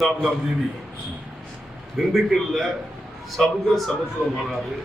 நான்காம் தேதி திண்டுக்கல்ல சமூக சமத்துவ மாநாடு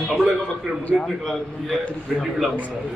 தமிழக மக்கள் முன்னேற்ற கழகத்துடைய வெற்றி விழா மாநாடு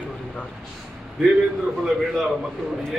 தேவேந்திர குல வேளாள மக்களுடைய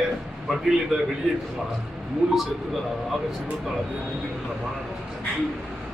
பட்டியலிட வெளியேற்ற மாநாடு மூணு சேர்த்து ஆகஸ்ட் இருபத்தி நாலாம் தேதி திண்டுக்கல்ல மாநாடு.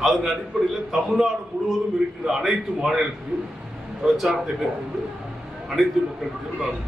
அதன் அடிப்படையில் தமிழ்நாடு முழுவதும் இருக்கிற அனைத்து மாநிலத்திலும் பிரச்சாரத்தை மேற்கொண்டு அனைத்து மக்களுக்கும் நான்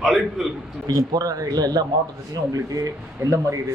அழைப்புதல் கொடுத்து நீங்க போற எல்லா எல்லா மாவட்டத்திலையும் உங்களுக்கு எந்த மாதிரி இது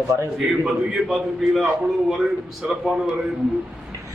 பத்திரிகையை பார்த்துருப்பீங்களா? அவ்வளவு வரவேற்பு சிறப்பான வரவேற்பு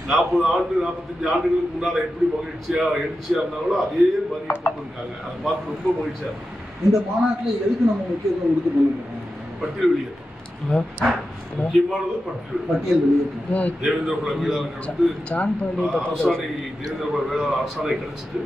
நாற்பது ஆண்டு நாற்பத்தஞ்சு ஆண்டுகளுக்கு முன்னால எப்படி மகிழ்ச்சியா எழுச்சியா இருந்தாங்களோ அதே மாதிரி இருக்காங்க அதை பார்த்து ரொம்ப மகிழ்ச்சியா இருக்கு. இந்த மாநாட்டில் எதுக்கு நம்ம முக்கியத்துவம் கொடுத்து பண்ணுறோம் பட்டியல் வெளியேற்றம். முக்கியமானது பட்டியல் பட்டியல் வெளியேற்றம். தேவேந்திர குல பாண்டி அரசாணை தேவேந்திர குல வேளாளர் அரசாணை கிடைச்சிட்டு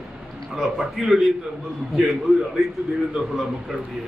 ஆனால் பட்டியல் வெளியேற்றம் என்பது முக்கியம் என்பது அனைத்து தேவேந்திர குல மக்களுடைய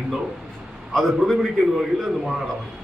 எண்ணம். அதை பிரதிபலிக்கிற வகையில் அந்த மாநாடு அமையும்.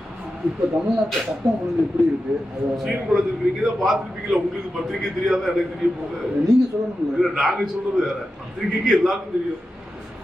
இப்போ தமிழ்நாட்டில் சட்டம் ஒழுங்கு எப்படி இருக்கு? சீன் குழந்தைங்க தான் பார்த்துருப்பீங்களா உங்களுக்கு பத்திரிகை தெரியாத? எனக்கு தெரிய போகுது நீங்க சொல்லணும்ல. இல்ல நாங்க சொல்றது வேற. பத்திரிகைக்கு எல்லாருக்கும் தெரியும்.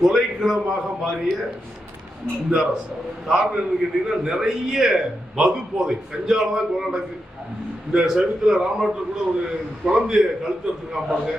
கொலைக்களமாக மாறிய இந்த அரசு. காரணம் என்னன்னு கேட்டீங்கன்னா நிறைய மது போதை. கஞ்சால தான் கொலை நடக்கு இந்த சமீபத்துல ராம்நாட்டில் கூட ஒரு குழந்தைய கழுத்து எடுத்துருக்கான் பாருங்க.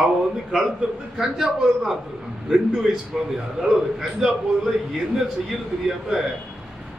அவன் வந்து கழுத்துறது கஞ்சா போதை தான் எடுத்திருக்கான் ரெண்டு வயசு குழந்தைய. அதனால அந்த கஞ்சா போதையில என்ன செய்யணும் தெரியாம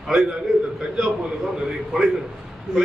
அலைகிறாங்க இந்த கஞ்சா போதையில தான் நிறைய கொலைகள்.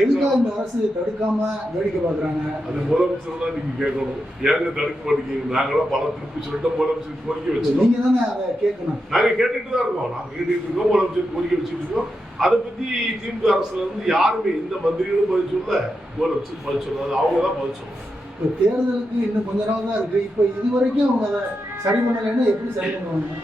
இந்த அரசு தடுக்காம வேடிக்கை பார்க்குறாங்க? அது முதலமைச்சர் தான் நீங்க கேட்கணும். ஏங்க தடுக்க மாட்டேங்கிறீங்க நாங்களாம் பல திருப்பி சொல்லிட்டு முதலமைச்சர் கோரிக்கை வச்சிருக்கோம். நீங்க தானே அதை கேட்கணும். நாங்க கேட்டுட்டு தான் இருக்கோம். நாங்க கேட்டுட்டு இருக்கோம். முதலமைச்சர் கோரிக்கை வச்சுட்டு இருக்கோம். அதை பத்தி திமுக அரசுல இருந்து யாருமே எந்த மந்திரிகளும் பதில் சொல்ல முதலமைச்சர் பதில் சொல்லாது அவங்க தான் பதில் சொல்லணும். இப்போ தேர்தலுக்கு இன்னும் கொஞ்ச நாள் தான் இருக்கு. இப்போ இது வரைக்கும் அவங்க அதை சரி பண்ணலைன்னா எப்படி சரி பண்ணுவாங்க?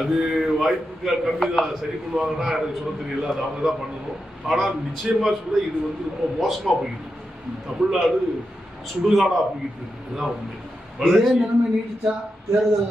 அது வாய்ப்புக்கு கம்மி தான். சரி பண்ணுவாங்கன்னா எனக்கு சொல்ல தெரியல. அது அவங்க தான் பண்ணணும். ஆனால் நிச்சயமா சொல்ல இது வந்து ரொம்ப மோசமா போயிட்டு இருக்கு. தமிழ்நாடு சுடுகாடா போயிட்டு இருக்கு. இதுதான் உண்மை. இதே நிலைமை நீடிச்சா தேர்தல்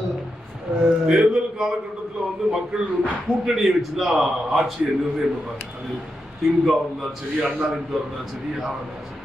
தேர்தல் காலகட்டத்தில் வந்து மக்கள் வந்து கூட்டணியை வச்சு தான் ஆட்சியை நிர்ணயம் பண்றாங்க. அது திமுக இருந்தாலும் சரி அண்ணா திமுக இருந்தாலும் சரி யாராக இருந்தாலும் சரி.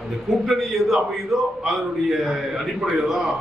அந்த கூட்டணி எது அமையுதோ அதனுடைய அடிப்படையில் தான்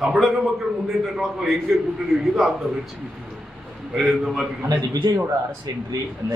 தமிழக மக்கள் முன்னேற்ற கழகம் எங்க கூட்டணி வைக்குதோ அந்த வெற்றி நிற்கிறது விஜயோட அரசியல் என்ட்ரி அந்த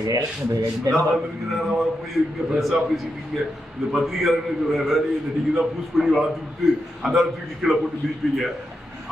பெருசா பேசிட்டு இருக்கீங்க. இந்த பத்திரிகையாளர்களுக்கு வேலையை நீங்க தான் பூஸ் பண்ணி வளர்த்து விட்டு அந்த தூக்கி கீழே போட்டு மிதிப்பீங்க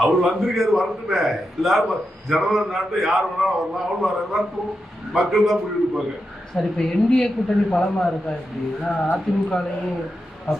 அவர் வந்திருக்காரு வரட்டுமே. எல்லாரும் ஜனநாயக நாட்டுல யார் வேணாலும் வரலாம். அவரும் வர வரட்டும். மக்கள் தான் முடிவு எடுப்பாங்க சார் இப்போ என்டிஏ கூட்டணி பலமா இருக்கா இப்படி ஏன்னா அதிமுகலையும்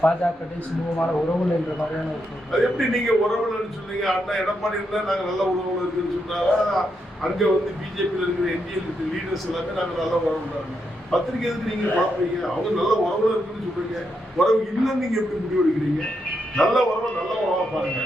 பாஜகட்டையும் சுமூகமான உறவுகள் என்ற மாதிரியான. அது எப்படி நீங்க உறவுலன்னு சொன்னீங்க? அண்ணா எடப்பாடி இருந்தா நாங்க நல்ல உறவுல இருக்குன்னு சொன்னாரா? அங்க வந்து பிஜேபியில் இருக்கிற என்டிஎல் லீடர்ஸ் எல்லாமே நாங்க நல்ல உறவுல பத்திரிக்கை எதுக்கு நீங்க குழப்பீங்க அவங்க நல்ல உறவுல இருக்குன்னு சொல்றீங்க. உறவு இல்லைன்னு நீங்க எப்படி முடிவு எடுக்கிறீங்க நல்ல உறவு நல்ல உறவா பாருங்க.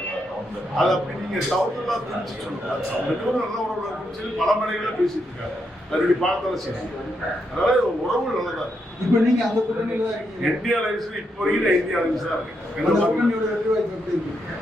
அது அப்படி நீங்க தவறுதெல்லாம் பிரிச்சு சொல்லுங்க. அவங்க நல்ல உறவுல சொல்லி பல மனைகளை பேசிட்டு இருக்காங்க. அது நீ பார்த்தாலும் சரி அதனால உறவு நல்லதா இப்போ நீங்க அந்த கூட்டணியில தான் இருக்கீங்க? இந்தியா அலைன்ஸ்ல இப்போ வரைக்கும் இந்தியா அலைன்ஸ் தான் இருக்கு.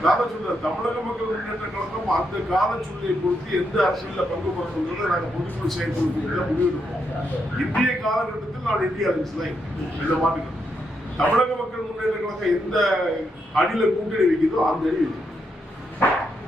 தான் சொல்றேன் தமிழக மக்கள் முன்னேற்ற கழகம் அந்த கால சூழ்நிலையை பொறுத்து எந்த அரசியல்ல பங்கு பெறணுங்கிறத நாங்கள் பொதுக்குழு செயல்படுத்துவதில் முடிவு எடுப்போம் இந்திய காலகட்டத்தில் நான் இந்திய அலைன்ஸ் தான். இந்த மாட்டுக்கு தமிழக மக்கள் முன்னேற்ற கழகம் எந்த அடியில கூட்டணி வைக்குதோ அந்த அடி வைக்கும்.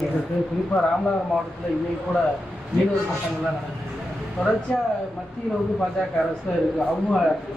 இதுக்கு குறிப்பா ராமநாதபுரம் மாவட்டத்தில் இன்னைக்கு கூட மீனவர் சட்டங்கள்லாம் நடக்குது. தொடர்ச்சியா மத்தியில் வந்து பாஜக அரசு தான் இருக்கு. அவங்க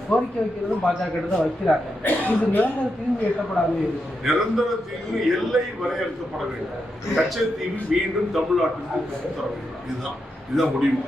கோரிக்கை வைக்கிறதும் பாஜக தான் வைக்கிறாங்க. இது நிரந்தர தீர்வு எட்டப்படாமே இருக்கு. நிரந்தர தீர்வு எல்லை வரையறுக்கப்பட வேண்டும். கச்சத்தீவு மீண்டும் தமிழ்நாட்டுக்கு தர வேண்டும். இதுதான் இதுதான் முடிவு.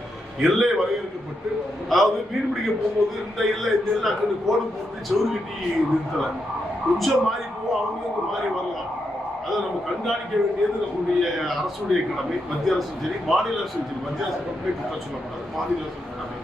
எல்லை வரையறுக்கப்பட்டு அதாவது மீன் பிடிக்க போகும்போது இந்த எல்லை இந்த எல்லை அங்கிட்டு கோடு போட்டு செவுறு கட்டி நிறுத்தல கொஞ்சம் மாறி போவோம் அவங்களும் மாறி வரலாம். அதை நம்ம கண்காணிக்க வேண்டியது நம்முடைய அரசுடைய கடமை மத்திய அரசும் சரி மாநில அரசும் சரி. மத்திய அரசு மட்டுமே குற்றம் சொல்லக்கூடாது மாநில அரசு கடமை.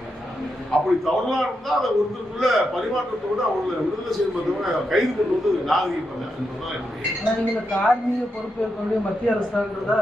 அப்படி தவறுலாம் இருந்தால் அதை ஒருத்தருக்குள்ள பரிமாற்றத்தோடு அவங்களை விடுதலை தவிர கைது கொண்டு வந்து நாகரிகம் அல்ல என்பதுதான் என்னுடைய ஆனா இதுல தார்மீக பொறுப்பேற்க வேண்டிய மத்திய அரசாங்கன்றதா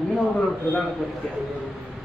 மீனவர்களோட பிரதான கோரிக்கை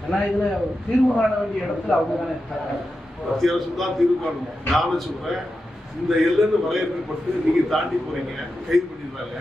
ஏன்னா இதுல தீர்வு காண வேண்டிய இடத்துல அவங்க தானே இருக்காங்க. மத்திய அரசு தான் தீர்வு காணும் நானும் சொல்றேன் இந்த எல்லைன்னு வரையறுக்கப்பட்டு நீங்க தாண்டி போறீங்க கைது பண்ணிடுறாங்க.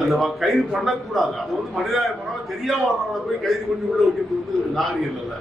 அந்த கைது பண்ணக்கூடாது. அது வந்து மனிதாயமாக தெரியாம வர்றவங்களை போய் கைது பண்ணி உள்ள வைக்கிறது வந்து நாகரிகம் இல்ல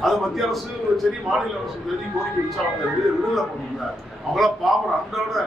அது மத்திய அரசு சரி மாநில அரசு சரி கோரிக்கை வச்சு அவங்க விடு- விடுதலை பண்ணுங்க அவங்கள பாவம் அன்றாட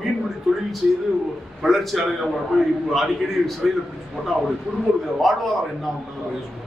மீன்பிடி தொழில் செய்து வளர்ச்சி அடைகிறவங்களை போய் இப்போ அடிக்கடி சிறையில் பிடிச்சு போட்டா அவங்களுடைய குடும்பத்துடைய வாழ்வாதாரம் என்ன யோசிக்கணும்.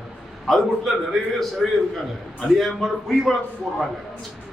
அது மட்டும் இல்ல நிறைய சிறையில் இருக்காங்க. அநியாயமான பொய் வழக்கு போடுறாங்க.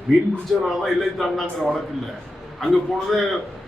மீன் பிடிச்சதுனால தான் இல்லை தாண்டாங்கிற வழக்கு இல்லை. அங்க போனதே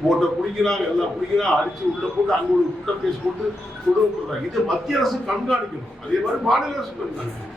போட்டை பிடிக்கிறாங்க எல்லாம் பிடிக்கிறாங்க அடிச்சு உள்ள போட்டு அங்க ஒரு குட்டம் கேஸ் போட்டு கொடுமைப்படுறாங்க இது மத்திய அரசு கண்காணிக்கணும். அதே மாதிரி மாநில அரசு கண்காணிக்கணும்.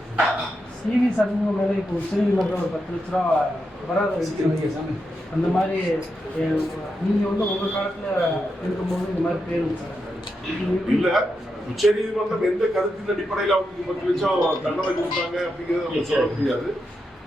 சிவி சண்முகம் மேலே இப்போ உச்சநீதிமன்றம் ஒரு பத்து லட்ச ரூபா அபராதம் விதிச்சிருக்கு. அந்த மாதிரி அஹ், நீங்க வந்து உங்க காலத்துல இருக்கும்போது இந்த மாதிரி பேர் இல்ல உச்ச நீதிமன்றம் எந்த கருத்தின் அடிப்படையில் அவங்களுக்கு பத்து லட்சம் தண்டனை கொடுத்தாங்க அப்படிங்கிறத நம்ம சொல்ல முடியாது.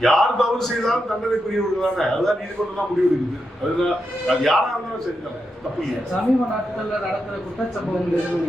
யார் தவறு செய்தாலும் தண்டனைக்குரியவர்கள் தானே அதுதான் நீதிமன்றம் தான் முடிவு எடுக்குது அதுதான் அது யாரா இருந்தாலும் சரிதானே தப்பு இல்லையா. சமீப நாட்கள்ல நடக்கிற குற்றச்சம்பவங்கள் எதுவும்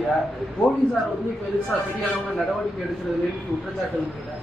போலீசார் வந்து பெருசா பெரிய அளவுல நடவடிக்கை எடுக்கிறது குற்றச்சாட்டு இல்லை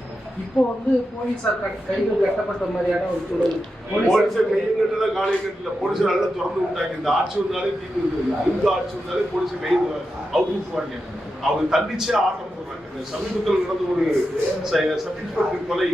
இப்போ வந்து போலீசார் கைகள் கட்டப்பட்ட மாதிரியான ஒரு சூழல். போலீஸை போலீசார் கையும் கட்டல காலையும் கட்டல போலீஸ் நல்லா திறந்து விட்டாங்க. இந்த ஆட்சி வந்தாலே தீங்கு இந்த ஆட்சி வந்தாலே போலீஸை கை அவுத்துவாங்க அவங்க தன்னிச்சே ஆட்டம் போடுறாங்க. இந்த சமீபத்தில் நடந்த ஒரு சப் இன்ஸ்பெக்டர் கொலை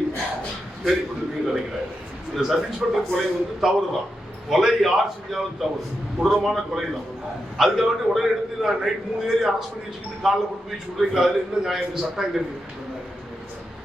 கேள்விப்பட்டிருக்கீங்கன்னு நினைக்கிறேன். இந்த சப் இன்ஸ்பெக்டர் கொலை வந்து தவறு தான். கொலை யார் செஞ்சாலும் தவறு. கொடூரமான கொலை தான். அதுக்கு வேண்டி உடனே எடுத்து நான் நைட் மூணு பேரையும் அரெஸ்ட் பண்ணி வச்சுக்கிட்டு காலில் கொண்டு போய் சொல்றீங்களா அதுல என்ன நியாயம்? சட்டம் கேட்டு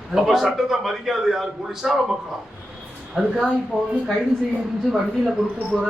அப்ப அதுக்காக சட்டத்தை மதிக்காத யார்? போலீஸா மக்களா? அதுக்காக இப்போ வந்து கைது செய்ய வண்டியில கொடுத்து போற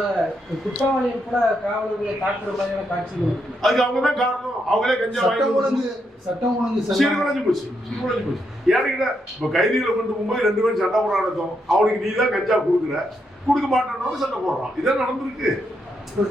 குற்றவாளிகள் கூட காவலர்களை தாக்குற மாதிரியான காட்சிகள் இருக்கு. அதுக்கு அவங்க தான் காரணம். அவங்களே கஞ்சா சட்டம் ஒழுங்கு சட்டம் ஒழுங்கு சீர்குலைஞ்சு போச்சு. சீர்குலைஞ்சு போச்சு. ஏன்னு இப்போ கைதிகளை கொண்டு போகும்போது ரெண்டு பேரும் சண்டை போட நடத்தும் அவனுக்கு நீ தான் கஞ்சா கொடுக்குற. கொடுக்க மாட்டேன்னு சண்டை போடுறான். இதான் நடந்திருக்கு.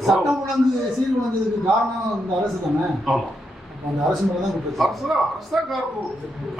சட்டம் ஒழுங்கு சீர்குலைஞ்சதுக்கு காரணம் இந்த அரசு தானே? ஆமா. அந்த அரசு மேல தான் அரசு தான் அரசு தான் காரணம்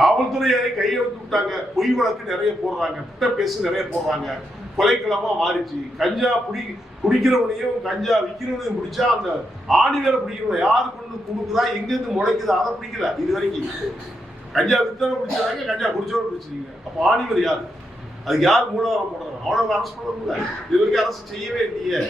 காவல்துறையை கையை எடுத்து விட்டாங்க. பொய் வழக்கு நிறைய போடுறாங்க. திட்ட பேசு நிறைய போடுறாங்க. கொலைக்களமா மாறிச்சு கஞ்சா புடி குடிக்கிறவனையும் கஞ்சா விற்கிறவனையும் பிடிச்சா அந்த ஆணி வேலை பிடிக்கிறவன் யாரு கொண்டு கொடுக்குறா? எங்க இருந்து முளைக்குது? அதை பிடிக்கல. இது வரைக்கும். கஞ்சா வித்தனை பிடிச்சாங்க கஞ்சா குடிச்சவனை பிடிச்சிருங்க அப்போ ஆணிவர் யார்? யாரு அதுக்கு யார் மூலவரம் போடுறாங்க? அவனை அரசு பண்ண முடியல இது வரைக்கும் அரசு செய்யவே இல்லையே.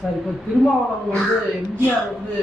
சார் இப்போ திருமாவளவன் வந்து எம்ஜிஆர் வந்து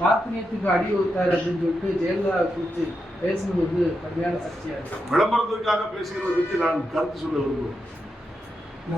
பார்த்தினியத்துக்கு அடி வைத்தார் அப்படின்னு சொல்லிட்டு ஜெயலலிதா குறித்து பேசுனது வந்து கடுமையான சர்ச்சையா இருக்கு. விளம்பரத்திற்காக பேசுகிறத பற்றி நான் கருத்து சொல்ல விரும்புகிறேன்.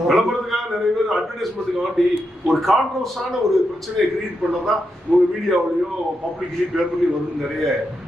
விளம்பரத்துக்காக நிறைய பேர் அட்வர்டைஸ்மெண்ட்டுக்கு வேண்டி ஒரு கான்ட்ரவர்ஸான ஒரு பிரச்சனையை கிரியேட் பண்ணதான் உங்க மீடியாவிலையும் பப்ளிக்லையும் பேப்பர்லையும் வந்து நிறைய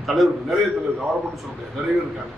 தலைவர்கள் நிறைய தலைவர்கள் அவரை மட்டும் சொல்றேன். நிறைய பேர் இருக்காங்க.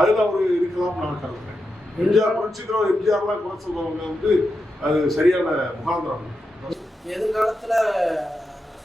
அதுல அவர் இருக்கலாம் நான் கருதுறேன். எம்ஜிஆர் புரட்சிக்கிறோம் எம்ஜிஆர்லாம் குறை சொல்றவங்க வந்து அது சரியான முகாந்திரம். எதிர்காலத்துல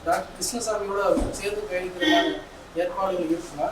டாக்டர் கிருஷ்ணசாமியோட சேர்ந்து பயணிக்கிறதான ஏற்பாடுகள் இருக்குமா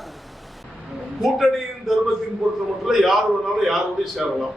கூட்டணியின் தர்மத்தின் பொறுத்த மட்டும் யார் வேணாலும் யாரோடய சேரலாம்.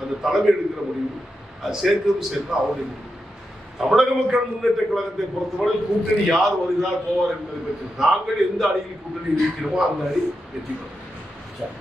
அந்த தலைமை எடுக்கிற முடிவு. அது சேர்க்கவும் சேர்ந்தா அவருடைய முடிவு தமிழக மக்கள் முன்னேற்ற கழகத்தை பொறுத்தவரை கூட்டணி யார் வருகிறார் போவார் என்பதை பற்றி நாங்கள் எந்த அணியில் கூட்டணி இருக்கிறோமோ அந்த அணி வெற்றி பெறும்.